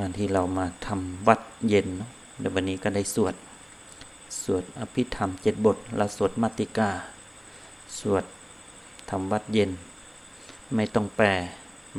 การที่เรามาทำวัดเย็นเนอะเดี๋ยววันนี้ก็ได้สวด สวดอภิธรรมเจ็ดบทเราสวดมาติกา สวดทำวัดเย็น ไม่ต้องแปล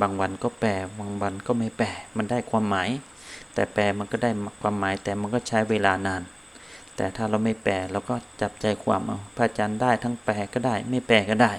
บางวันก็แปล บางวันก็ไม่แปล มันได้ความหมาย แต่แปลมันก็ได้ความหมาย แต่มันก็ใช้เวลานาน แต่ถ้าเราไม่แปลเราก็จับใจความเอา พระอาจารย์ได้ทั้งแปลก็ได้ ไม่แปลก็ได้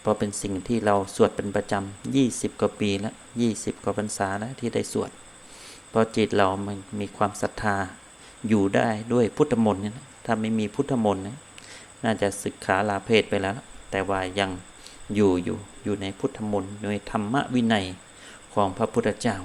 เพราะเป็นสิ่งที่เราสวดเป็นประจำยี่สิบกว่าปีแล้วยี่สิบกว่าพรรษาแล้วที่ได้สวด พราะจิตเรามันมีความศรัทธาอยู่ได้ด้วยพุทธมนต์เนี่ยนะถ้าไม่มีพุทธมนต์นะน่าจะศึกขาลาเพศไปแล้ว แต่ว่ายังอยู่อยู่อยู่ในพุทธมนต์ในธรรมวินัยของพระพุทธเจ้า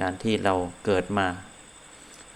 การที่เราเกิดมา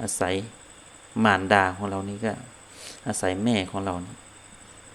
อาศัยมารดาของเรานี่ก็อาศัยแม่ของเรานี่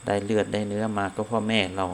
ได้เลือดได้เนื้อมาก็พ่อแม่เรา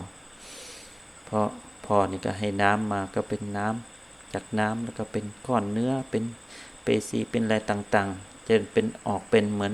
เพราะพ่อนี่ก็ให้น้ำมาก็เป็นน้ำ จากน้ำแล้วก็เป็นก้อนเนื้อเป็นเปซีเป็นอะไรต่างๆ จะเป็นออกเป็นเหมือน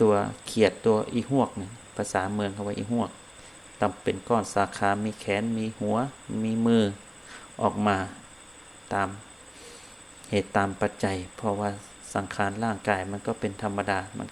ตัวเขียดตัวอีหวกเนี่ยภาษาเมืองเขาว่าอีหวกตำเป็นก้อนสาขา มีแขน มีหัว มีมือออกมาตามเหตุตามปัจจัย เพราะว่าสังขารร่างกายมันก็เป็นธรรมดา มัน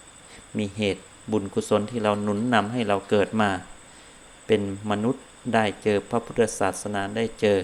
มีเหตุบุญกุศลที่เราหนุนนำให้เราเกิดมา เป็นมนุษย์ได้เจอพระพุทธศาสนาได้เจอ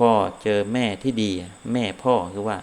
พ่อเจอแม่ที่ดี แม่พ่อคือว่า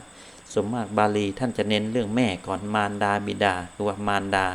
สมมากบาลีท่านจะเน้นเรื่องแม่ก่อนมารดาบิดาคือว่ามารดา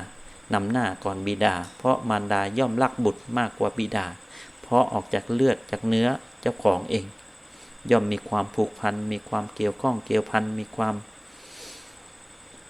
นำหน้าก่อนบิดา เพราะมารดาย่อมรักบุตรมากกว่าบิดา เพราะออกจากเลือดจากเนื้อเจ้าของเอง ย่อมมีความผูกพันมีความเกี่ยวข้องเกี่ยวพันมีความ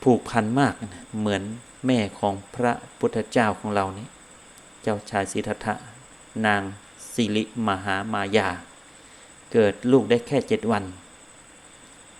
ผูกพันมากนะเหมือนแม่ของพระพุทธเจ้าของเรานี่เจ้าชายสิทธัตถะนางสิริมหามายา เกิดลูกได้แค่เจ็ดวัน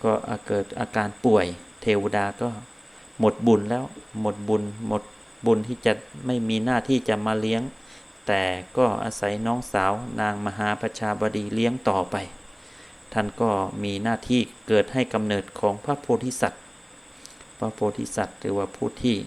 ก็เกิดอาการป่วย เทวดาก็หมดบุญแล้วหมดบุญหมดบุญที่จะไม่มีหน้าที่จะมาเลี้ยง แต่ก็อาศัยน้องสาวนางมหาประชาบดีเลี้ยงต่อไป ท่านก็มีหน้าที่เกิดให้กำเนิดของพระโพธิสัตว์ พระโพธิสัตว์หรือว่าผู้ที่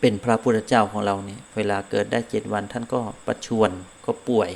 เป็นพระพุทธเจ้าของเราเนี่ยเวลาเกิดได้เจ็ดวันท่านก็ประชวรก็ป่วย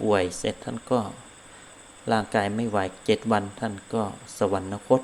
ป่วยเสร็จท่านก็ร่างกายไม่ไหวเจ็ดวันท่านก็สวรรคต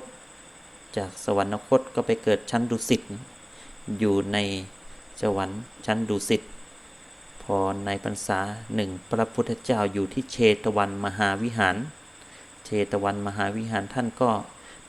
จากสวรรคตก็ไปเกิดชั้นดุสิตอยู่ในสวรรค์ชั้นดุสิตพอในพรรษาหนึ่งพระพุทธเจ้าอยู่ที่เชตวันมหาวิหาร เชตวันมหาวิหารท่านก็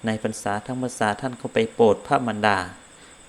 ในพรรษาทั้งพรรษาท่านก็ไปโปรดพระมารดา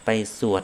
ไปสวด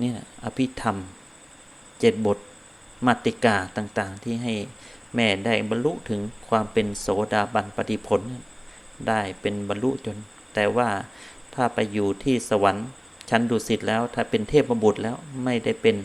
นี่นะอภิธรรมเจ็ดบท มาติกาต่างๆ ที่ให้แม่ได้บรรลุถึงความเป็นโสดาบันปฏิผล ได้เป็นบรรลุจน แต่ว่าถ้าไปอยู่ที่สวรรค์ชั้นดุสิตแล้วถ้าเป็นเทพบุตรแล้วไม่ได้เป็น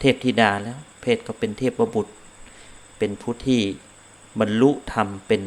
เทพธิดาแล้ว เพศก็เป็นเทพบุตร เป็นผู้ที่บรรลุธรรมเป็น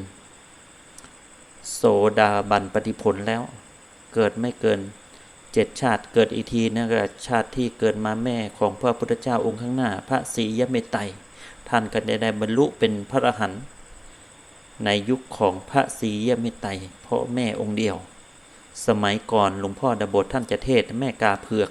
โสดาบันปฏิผลแล้ว เกิดไม่เกิน เจ็ดชาติเกิดอีกทีนะก็ชาติที่เกิดมาแม่ของพระพุทธเจ้าองค์ข้างหน้า พระศรียเมตไตรท่านก็ได้ได้บรรลุเป็นพระอรหันต์ในยุคของพระศรียเมตไตรเพราะแม่องค์เดียว สมัยก่อนหลวงพ่อดบทท่านจะเทศแม่กาเผือก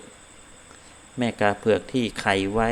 แม่กาเผือกที่ไขไว้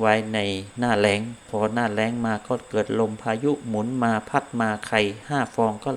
ไว้ในหน้าแรงพอหน้าแรงมาก็เกิดลมพายุหมุนมาพัดมาไข่ห้าฟองก็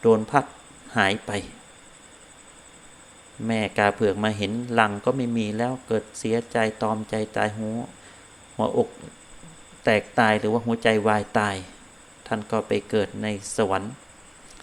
โดนพัดหายไป แม่กาเผือกมาเห็นลังก็ไม่มีแล้วเกิดเสียใจตอมใจตายหัวหัวอกแตกตายหรือว่าหัวใจวายตาย ท่านก็ไปเกิดในสวรรค์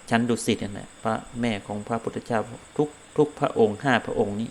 ชั้นดุสิตนั่นแหละพระแม่ของพระพุทธเจ้าทุกทุกพระองค์ห้าพระองค์นี้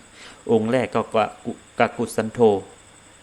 องค์แรกก็กะกุกากุสันโธ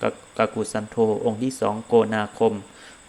กกากุสันโธองค์ที่สองโกนาคม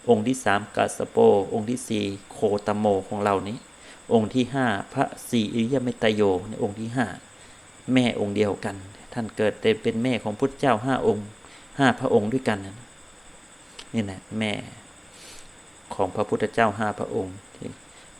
องค์ที่สามกาสโป องค์ที่สี่โคตโมของเรานี้ องค์ที่ห้าพระสีอิริยเมตโยในองค์ที่ห้า แม่องค์เดียวกัน ท่านเกิดเป็นแม่ของพุทธเจ้าห้าองค์ห้าพระองค์ด้วยกันนี่แหละแม่ของพระพุทธเจ้าห้าพระองค์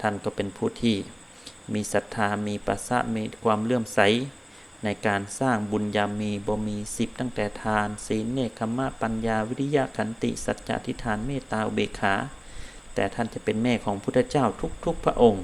ท่านก็เป็นผู้ที่มีศรัทธามีปัสสะมีความเลื่อมใส ในการสร้างบุญญามีบ่มีสิบตั้งแต่ทาน ศีลเนคขมะปัญญาวิริยะขันติ สัจจะทิฏฐานเมตตาอุเบกขา แต่ท่านจะเป็นแม่ของพุทธเจ้าทุกๆพระองค์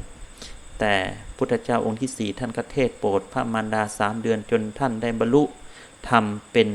แต่พุทธเจ้าองค์ที่สี่ท่านก็เทศโปรดพระมารดาสามเดือนจนท่านได้บรรลุทำเป็น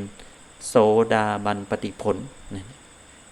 โสดาบันปฏิผล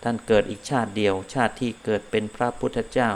ท่านเกิดอีกชาติเดียว ชาติที่เกิดเป็นพระพุทธเจ้า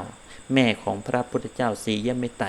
แม่ของพระพุทธเจ้าสียเมตไตร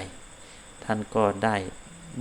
ท่านก็ได้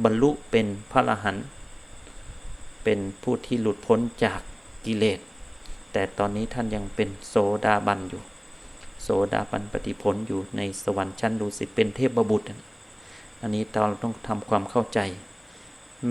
บรรลุเป็นพระอรหันต์เป็นผู้ที่หลุดพ้นจากกิเลส แต่ตอนนี้ท่านยังเป็นโสดาบันอยู่ โสดาบันปฏิผลอยู่ในสวรรค์ชั้นดุสิตเป็นเทพบุตร อันนี้เราต้องทำความเข้าใจ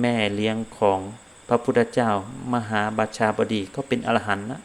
แม่เลี้ยงของพระพุทธเจ้ามหาบาชาบดีก็เป็นอรหันต์นะ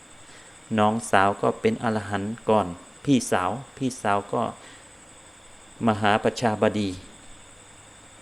น้องสาวก็เป็นอรหันต์ก่อน พี่สาวพี่สาวก็มหาประชาบดี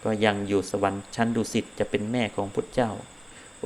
ก็ยังอยู่สวรรค์ชั้นดุสิตจะเป็นแม่ของพุทธเจ้า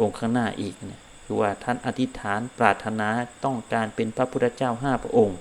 องค์ข้างหน้าอีกเนี่ยคือว่าท่านอธิษฐานปรารถนาต้องการเป็นพระพุทธเจ้าห้าพระองค์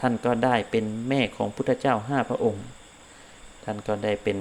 ท่านก็ได้เป็นแม่ของพุทธเจ้าห้าพระองค์ ท่านก็ได้เป็น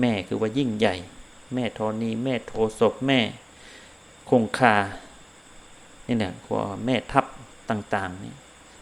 แม่คือว่ายิ่งใหญ่ แม่ธรณีแม่โทศพแม่คงคานี่เนี่ยว่าแม่ทัพต่างๆนี่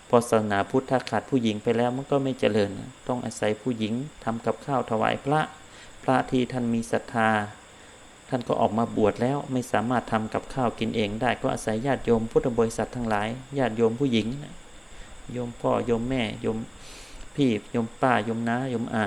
พอศาสนาพุทธขาดผู้หญิงไปแล้วมันก็ไม่เจริญ ต้องอาศัยผู้หญิงทำกับข้าวถวายพระ พระที่ท่านมีศรัทธา ท่านก็ออกมาบวชแล้วไม่สามารถทำกับข้าวกินเองได้ก็อาศัยญาติโยมพุทธบริษัททั้งหลายญาติโยมผู้หญิงโยมพ่อโยมแม่โยมพี่โยมป้าโยมน้าโยมอา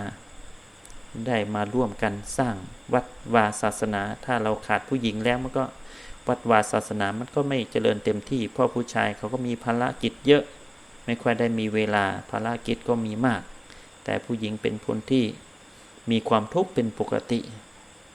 ได้มาร่วมกันสร้างวัดวาศาสนา ถ้าเราขาดผู้หญิงแล้วมันก็วัดวาศาสนามันก็ไม่เจริญเต็มที่พราะผู้ชายเขาก็มีภารกิจเยอะ ไม่ค่อยได้มีเวลาภารกิจก็มีมาก แต่ผู้หญิงเป็นคนที่มีความทุกข์เป็นปกติ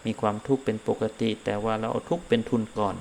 มีความทุกข์เป็นปกติ แต่ว่าเราเอาทุกข์เป็นทุนก่อน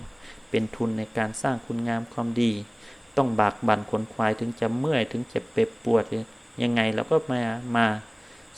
เป็นทุนในการสร้างคุณงามความดี ต้องบากบั่นขนควายถึงจะเมื่อยถึงจะเจ็บปวดยังไงเราก็มามา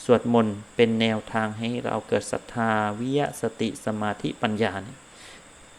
สวดมนต์เป็นแนวทางให้เราเกิดศรัทธาวิยะสติสมาธิปัญญาเนี่ย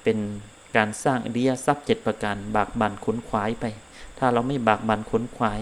เป็นการสร้างอริยทรัพย์เจ็ดประการบากบั่นขนขวายไป ถ้าเราไม่บากบั่นขนขวาย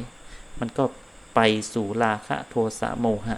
มันก็ไปสู่ราคะโทสะโมหะ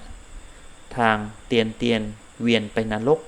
ทางเตียนเตียนเวียนไปนรก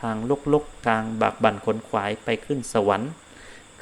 ทางลกลกกลางบากบั่นขนขวายไปขึ้นสวรรค์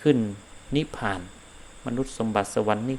ขึ้นนิพพาน มนุษย์สมบัติสวรรค์นิ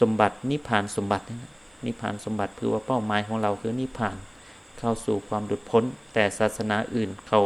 สมบัตินิพพานสมบัตินี่ นิพพานสมบัติคือว่าเป้าหมายของเราคือนิพพานเข้าสู่ความหลุดพ้น แต่ศาสนาอื่นเขา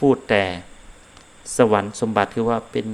พูดแต่สวรรค์สมบัติคือว่าเป็น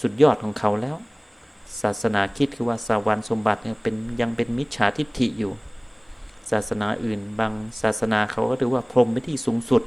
สุดยอดของเขาแล้ว ศาสนาคิดคือว่าสวรรค์สมบัติเนี่ยเป็นยังเป็นมิจฉาทิฏฐิอยู่ ศาสนาอื่น บางศาสนาเขาก็ถือว่าพรหมเป็นที่สูงสุด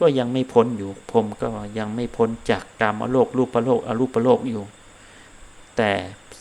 ก็ยังไม่พ้นอยู่พรหมก็ยังไม่พ้นจากกามโลกรูปโลกอรูปโลกอยู่ แต่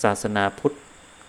ศาสนาพุทธ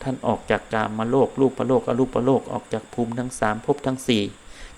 ท่านออกจากกามาโลกรูประโลกอรูปประโลกออกจากภูมิทั้งสามภพทั้งสี่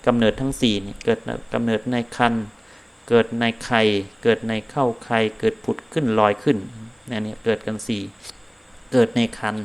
กำเนิดทั้งสี่นี่เกิดกำเนิดในคันเกิดในไข่เกิดในเข้าไข่เกิดผุดขึ้นลอยขึ้นนี่เนี่ยเกิดกันสี่เกิดในคัน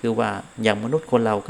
คือว่าอย่างมนุษย์คนเราก็